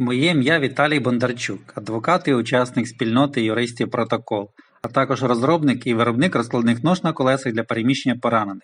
Моє ім'я Віталій Бондарчук, адвокат і учасник спільноти юристів Протокол, а також розробник і виробник розкладних нож на колесах для переміщення поранених.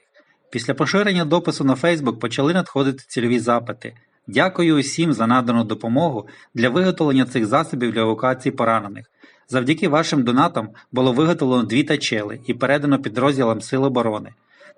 Після поширення допису на Facebook почали надходити цільові запити. Дякую усім за надану допомогу для виготовлення цих засобів для евакуації поранених. Завдяки вашим донатам було виготовлено дві тачели і передано підрозділам Сил оборони.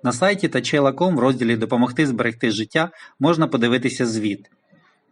На сайті tachela.com в розділі Допомогти зберегти життя можна подивитися звіт.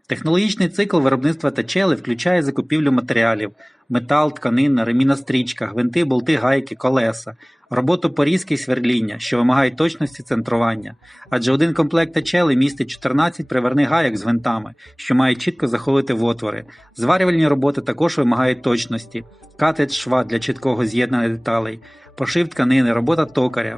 Технологічний цикл виробництва тачели включає закупівлю матеріалів: метал, тканина, ремінна стрічка, гвинти, болти, гайки, колеса, роботу порізки і сверління, що вимагають точності центрування. Адже один комплект тачели містить 14 приверних гайок з гвинтами, що мають чітко заходити в отвори. Зварювальні роботи також вимагають точності, катет шва для чіткого з'єднання деталей, пошив тканини, робота токаря,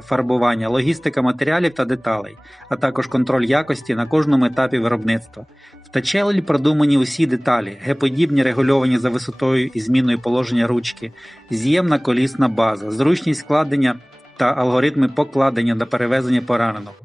фарбування, логістика матеріалів та деталей, а також контроль якості на кожному етапі виробництва. В тачелі продумані усі деталі, геподібні регульовані за висотою і зміною положення ручки, з'ємна колісна база, зручність складення та алгоритми покладення та перевезення пораненого.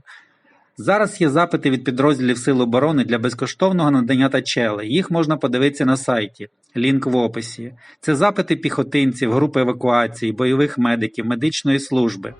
Зараз є запити від підрозділів Сил оборони для безкоштовного надання тачели. Їх можна подивитися на сайті. Лінк в описі. Це запити піхотинців, групи евакуації, бойових медиків, медичної служби.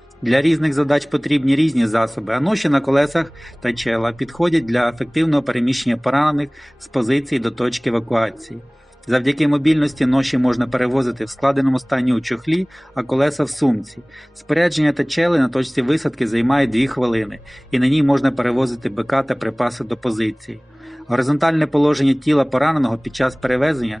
Для різних задач потрібні різні засоби, а ноші на колесах та чела підходять для ефективного переміщення поранених з позиції до точки евакуації. Завдяки мобільності ноші можна перевозити в складеному стані у чохлі, а колеса в сумці. Спорядження тачели на точці висадки займає 2 хвилини, і на ній можна перевозити БК та припаси до позиції. Горизонтальне положення тіла пораненого під час перевезення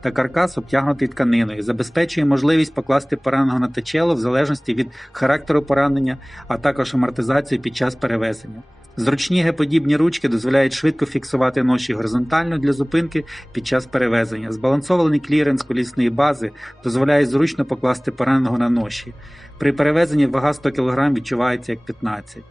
та каркас обтягнутий тканиною забезпечує можливість покласти пораненого на течело в залежності від характеру поранення, а також амортизацію під час перевезення. Зручні геподібні ручки дозволяють швидко фіксувати ноші горизонтально для зупинки під час перевезення. Збалансований кліренс колісної бази дозволяє зручно покласти пораненого на ноші. При перевезенні вага 100 кг відчувається як 15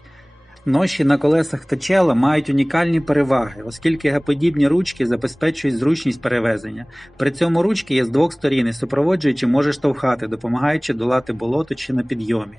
Ноші на колесах тачела мають унікальні переваги, оскільки геподібні ручки забезпечують зручність перевезення. При цьому ручки є з двох сторін і супроводжуючи може штовхати, допомагаючи долати болото чи на підйомі.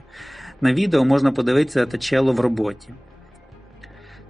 На відео можна подивитися тачело в роботі.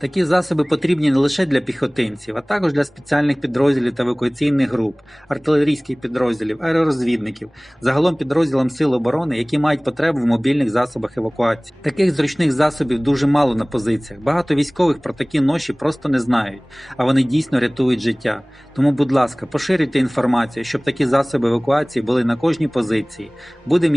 Такі засоби потрібні не лише для піхотинців, а також для спеціальних підрозділів та евакуаційних груп, артилерійських підрозділів, аеророзвідників, загалом підрозділам Сил оборони, які мають потребу в мобільних засобах евакуації. Таких зручних засобів дуже мало на позиціях. Багато військових про такі ноші просто не знають, а вони дійсно рятують життя. Тому, будь ласка, поширюйте інформацію, щоб такі засоби евакуації були на кожній позиції. Будемо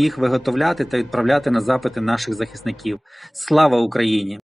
їх виготовляти та відправляти на запити наших захисників. Слава Україні!